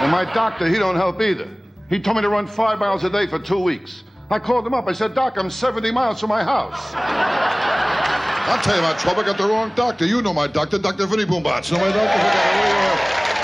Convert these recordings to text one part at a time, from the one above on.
And my doctor, he don't help either. He told me to run five miles a day for two weeks. I called him up. I said, Doc, I'm 70 miles from my house. I'll tell you my trouble. I got the wrong doctor. You know my doctor, Dr. Vinny Boombats. Know my doctor?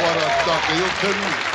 What a doctor. You kidding me?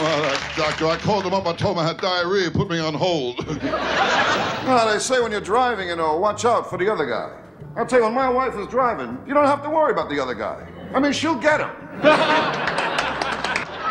What a doctor. I called him up. I told him I had diarrhea. Put me on hold. well, they say when you're driving, you know, watch out for the other guy. I'll tell you, when my wife is driving, you don't have to worry about the other guy. I mean, she'll get him.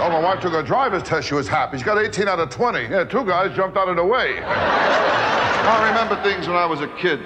oh, my wife took a driver's test. She was happy. She got 18 out of 20. Yeah, two guys jumped out of the way. I remember things when I was a kid.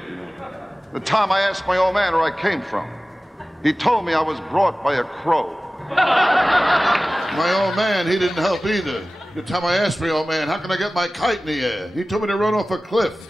The time I asked my old man where I came from. He told me I was brought by a crow. My old man, he didn't help either. The time I asked my old man, how can I get my kite in the air? He told me to run off a cliff.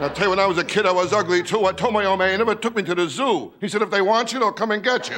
I'll tell you, when I was a kid, I was ugly too. I told my old man he never took me to the zoo. He said, if they want you, they'll come and get you.